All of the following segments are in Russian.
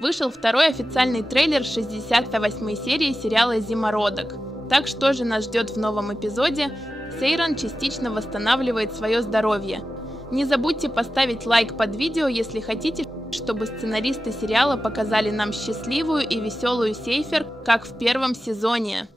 вышел второй официальный трейлер 68-й серии сериала «Зимородок». Так что же нас ждет в новом эпизоде? Сейран частично восстанавливает свое здоровье. Не забудьте поставить лайк под видео, если хотите, чтобы сценаристы сериала показали нам счастливую и веселую Сейфер, как в первом сезоне.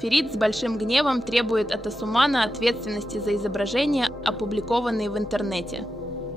Ферид с большим гневом требует от Асумана ответственности за изображения, опубликованные в интернете.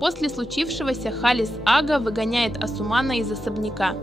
После случившегося Халис Ага выгоняет Асумана из особняка.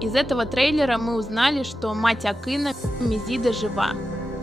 Из этого трейлера мы узнали, что мать Акына Мизида жива.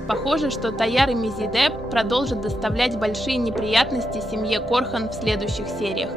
Похоже, что Таяр и Мизиде продолжат доставлять большие неприятности семье Корхан в следующих сериях.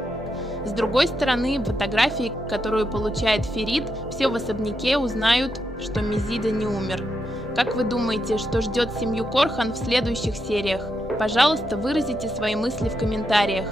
С другой стороны, фотографии, которую получает Ферид, все в особняке узнают, что Мизида не умер. Как вы думаете, что ждет семью Корхан в следующих сериях? Пожалуйста, выразите свои мысли в комментариях.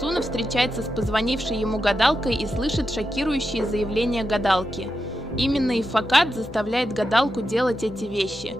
Суна встречается с позвонившей ему гадалкой и слышит шокирующие заявления гадалки. Именно Ифакат заставляет гадалку делать эти вещи.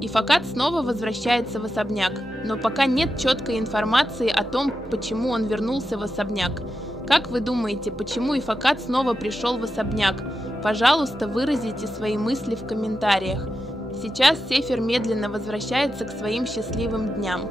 Ифакат снова возвращается в особняк, но пока нет четкой информации о том, почему он вернулся в особняк. Как вы думаете, почему Ифакат снова пришел в особняк? Пожалуйста, выразите свои мысли в комментариях. Сейчас Сефер медленно возвращается к своим счастливым дням.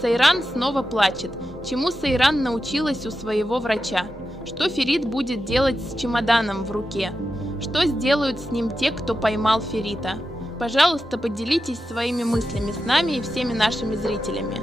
Сайран снова плачет. Чему Сайран научилась у своего врача? Что Ферит будет делать с чемоданом в руке? Что сделают с ним те, кто поймал Ферита? Пожалуйста, поделитесь своими мыслями с нами и всеми нашими зрителями.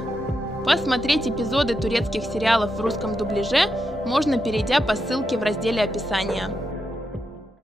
Посмотреть эпизоды турецких сериалов в русском дубляже можно, перейдя по ссылке в разделе описания.